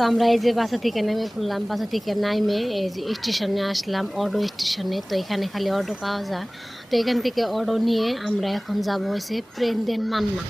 তো আমরা এই যে বাসা থেকে নেমে পড়লাম, বাসা থেকে নামে এই যে স্টেশনে আসলাম, অটো স্টেশনে। তো এখানে খালি অটো পাওয়া যায়। তো এখান থেকে অটো নিয়ে আমরা এখন যাব হয়েছে প্রেমদেন মান্না।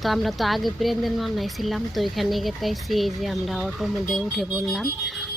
তো আমরা তো আগে প্রেমদেন মান্নায় ছিলাম, তো এখানে গেতেছি এই যে আমরা অটোর মধ্যে উঠে পড়লাম।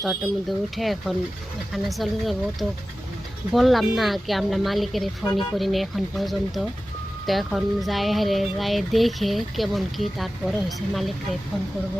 তো অটোর মধ্যে উঠে এখন এখানে চলে যাব। তো বললাম না কি আমরা মালিকের ফোনই করি না এখন পর্যন্ত। তো এখন যায় হারে যায় দেখে কেমন কি তারপরে হয়েছে মালিককে ফোন করব।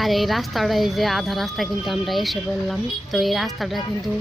আর এই রাস্তাটা, এই যে আধা রাস্তা কিন্তু আমরা এসে বললাম। তো এই রাস্তাটা কিন্তু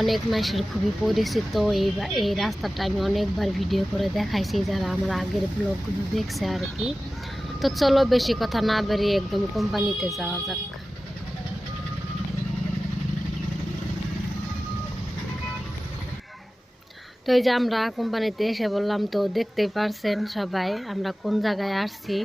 অনেক মানুষের খুবই পরিচিত। এই এই রাস্তাটা আমি অনেকবার ভিডিও করে দেখাইছি, যারা আমার আগের ব্লগগুলো দেখছে আর কি। তো চলো বেশি কথা না বেরিয়ে একদম কোম্পানিতে যাওয়া যাক। তো এই যে আমরা কোম্পানিতে এসে বললাম, তো দেখতেই পারছেন সবাই আমরা কোন জায়গায় আসছি।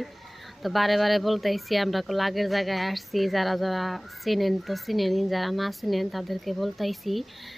তো বারে বারে বলতেইছি, আমরা লাগের জায়গায় আসছি, যারা যারা চিনেন তো চিনেনি যারা না চিনেন তাদেরকে বলতেইছি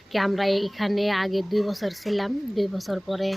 কি আমরা এখানে আগে দুই বছর ছিলাম, দুই বছর পরে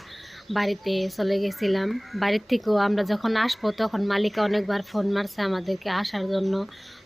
বাড়িতে চলে গেছিলাম। বাড়ির থেকেও আমরা যখন আসব তখন মালিকা অনেকবার ফোন মারছে আমাদেরকে আসার জন্য।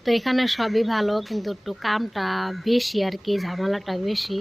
তো এখানে সবই ভালো, কিন্তু একটু কামটা বেশি আর কি, ঝামেলাটা বেশি।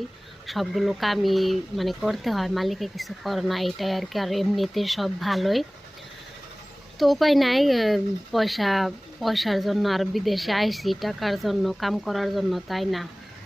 সবগুলো কামই মানে করতে হয়, মালিকে কিছু করে না, এটাই আর কি, আর এমনিতে সব ভালোই। তো উপায় নাই পয়সা, পয়সার জন্য আর বিদেশে আইসি টাকার জন্য, কাম করার জন্য, তাই না?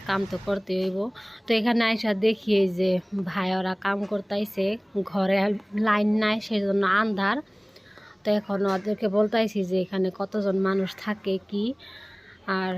কাম তো করতে হইব। তো এখানে আইসা দেখি যে ভাই ওরা কাম করতেছে ঘরে লাইন নাই সেই জন্য আন্ধার। তো এখন ওদেরকে বলতেছি যে এখানে কতজন মানুষ থাকে, কি? আর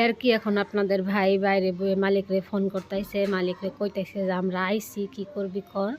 এর কি এখন আপনাদের ভাই বাইরে বয়ে মালিকরে ফোন করতেছে মালিকরে কইতেছে যে আমরা আইছি, কি করবি কর?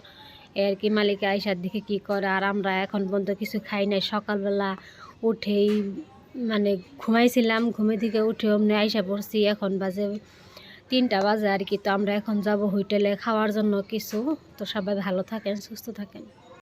এর কি মালিকে আইসার দিকে কি করে? আর আমরা এখন পর্যন্ত কিছু খাই নাই। সকালবেলা উঠেই মানে ঘুমাইছিলাম ঘুমে থেকে উঠে অমনি আয়সা পড়ছি। এখন বাজে তিনটা বাজে আর কি। তো আমরা এখন যাব হোটেলে খাওয়ার জন্য কিছু। তো সবাই ভালো থাকেন, সুস্থ থাকেন।